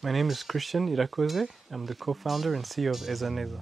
My name is Christian Irakoze. I'm the co-founder and CEO of Ezaneza.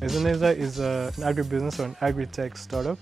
Ezaneza is a, an agribusiness or an agri-tech startup.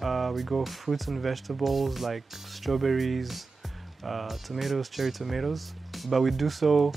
Uh, we grow fruits and vegetables like strawberries, uh, tomatoes, cherry tomatoes, but we do so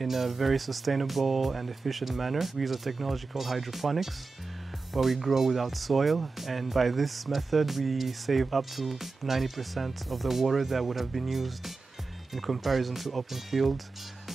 in a very sustainable and efficient manner. We use a technology called hydroponics, where we grow without soil, and by this method we save up to 90% of the water that would have been used in comparison to open field.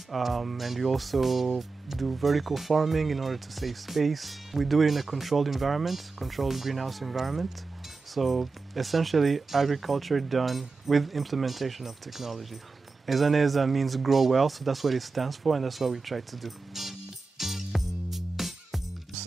Um, and we also do vertical farming in order to save space. We do it in a controlled environment, controlled greenhouse environment. So essentially agriculture done with implementation of technology. Ezaneza means grow well, so that's what it stands for and that's what we try to do.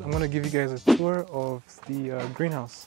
I'm going to give you guys a tour of the uh, greenhouse.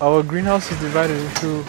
Our greenhouse is divided into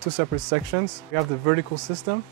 two separate sections. We have the vertical system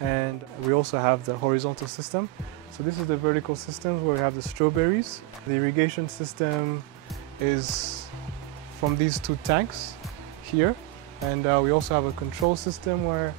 and we also have the horizontal system. So this is the vertical system where we have the strawberries. The irrigation system is from these two tanks here. And uh, we also have a control system where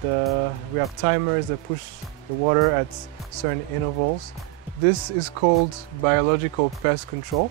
the, we have timers that push the water at certain intervals. This is called biological pest control.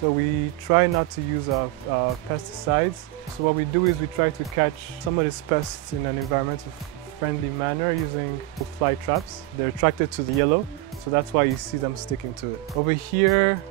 So we try not to use our, uh, pesticides. So what we do is we try to catch some of these pests in an environmental friendly manner using fly traps. They're attracted to the yellow, so that's why you see them sticking to it. Over here,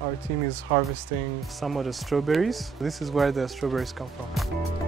our team is harvesting some of the strawberries. This is where the strawberries come from.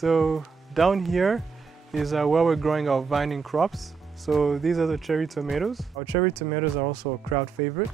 So down here is uh, where we're growing our vining crops. So these are the cherry tomatoes. Our cherry tomatoes are also a crowd favorite.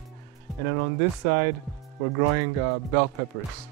And then on this side, we're growing uh, bell peppers.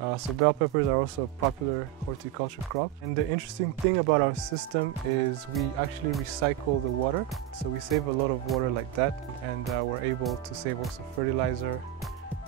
Uh, so bell peppers are also a popular horticulture crop. And the interesting thing about our system is we actually recycle the water. So we save a lot of water like that and uh, we're able to save also fertilizer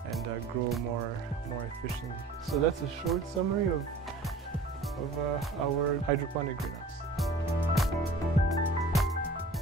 and uh, grow more, more efficiently. So that's a short summary of, of uh, our hydroponic greenhouse.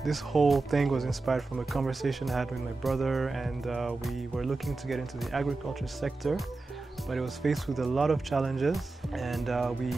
This whole thing was inspired from a conversation I had with my brother and uh, we were looking to get into the agriculture sector but it was faced with a lot of challenges and uh, we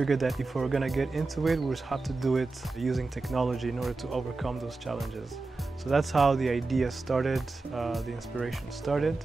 figured that if we are going to get into it, we would have to do it using technology in order to overcome those challenges. So that's how the idea started, uh, the inspiration started.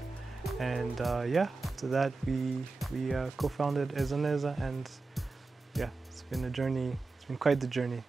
And uh, yeah, after that we, we uh, co-founded Ezaneza and been a journey, it's been quite the journey.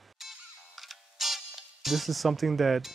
This is something that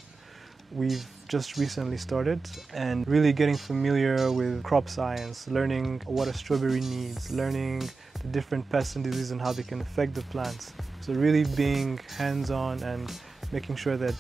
we've just recently started and really getting familiar with crop science, learning what a strawberry needs, learning the different pests and diseases and how they can affect the plants. So really being hands-on and making sure that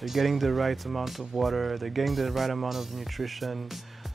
they're getting the right amount of water, they're getting the right amount of nutrition,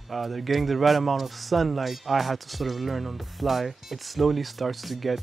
uh, they're getting the right amount of sunlight. I had to sort of learn on the fly. It slowly starts to get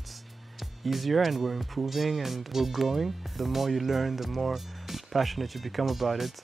easier and we're improving and we're growing. The more you learn, the more passionate you become about it.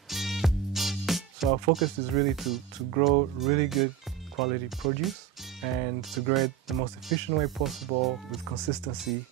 So our focus is really to, to grow really good quality produce and to grow it the most efficient way possible with consistency.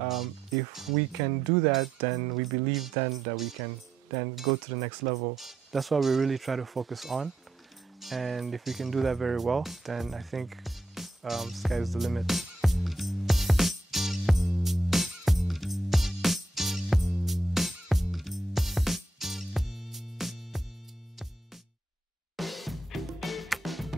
Um, if we can do that, then we believe then that we can then go to the next level. That's what we really try to focus on. And if we can do that very well, then I think um, sky's the limit.